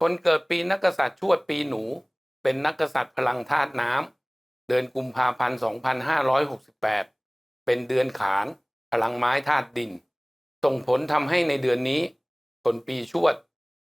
คนเกิดปีนักษัตริย์ชวดปีหนู เป็นนักกษัตริย์พลังธาตุน้ำเดือนกุมภาพันธ์2568 เป็นเดือนขานพลังไม้ธาตุดิน ส่งผลทำให้ในเดือนนี้ คนปีชวด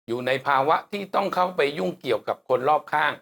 อยู่ในภาวะที่ต้องเข้าไปยุ่งเกี่ยวกับคนรอบข้าง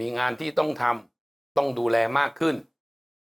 มีงานที่ต้องทำต้องดูแลมากขึ้น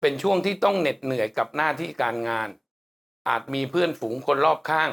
เป็นช่วงที่ต้องเหน็ดเหนื่อยกับหน้าที่การงาน อาจมีเพื่อนฝูงคนรอบข้าง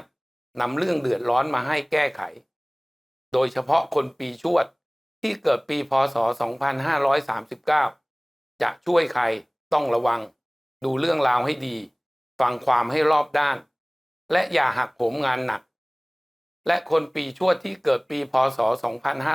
นำเรื่องเดือดร้อนมาให้แก้ไข โดยเฉพาะคนปีชวดที่เกิดปีพศ 2539 จะช่วยใครต้องระวัง ดูเรื่องราวให้ดี ฟังความให้รอบด้าน และอย่าหักโหมงานหนัก และคนปีชวดที่เกิดปีพศ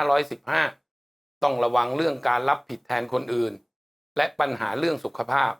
2515 ต้องระวังเรื่องการรับผิดแทนคนอื่น และปัญหาเรื่องสุขภาพ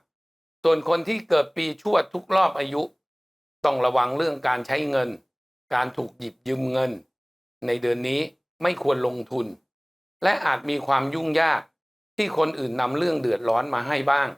ส่วนคนที่เกิดปีชวดทุกรอบอายุ ต้องระวังเรื่องการใช้เงิน การถูกหยิบยืมเงิน ในเดือนนี้ไม่ควรลงทุน และอาจมีความยุ่งยากที่คนอื่นนำเรื่องเดือดร้อนมาให้บ้าง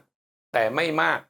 แต่ไม่มาก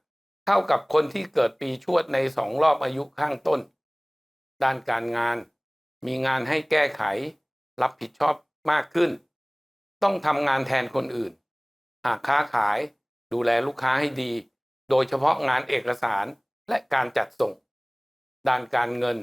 เท่ากับคนที่เกิดปีชวดในสองรอบอายุข้างต้น ด้านการงานมีงานให้แก้ไข รับผิดชอบมากขึ้น ต้องทำงานแทนคนอื่น หากค้าขายดูแลลูกค้าให้ดี โดยเฉพาะงานเอกสารและการจัดส่ง ด้านการเงิน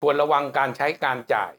ควรระวังการใช้การจ่าย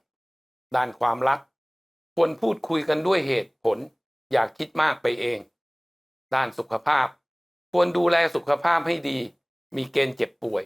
ด้านความรัก ควรพูดคุยกันด้วยเหตุผล อย่าคิดมากไปเอง ด้านสุขภาพ ควรดูแลสุขภาพให้ดี มีเกณฑ์เจ็บป่วย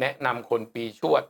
แนะนำคนปีชวด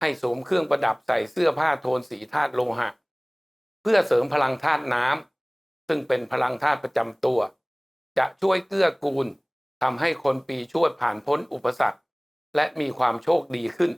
ให้สวมเครื่องประดับใส่เสื้อผ้าโทนสีธาตุโลหะ เพื่อเสริมพลังธาตุน้ำซึ่งเป็นพลังธาตุประจำตัว จะช่วยเกื้อกูลทำให้คนปีชวดผ่านพ้นอุปสรรค และมีความโชคดีขึ้น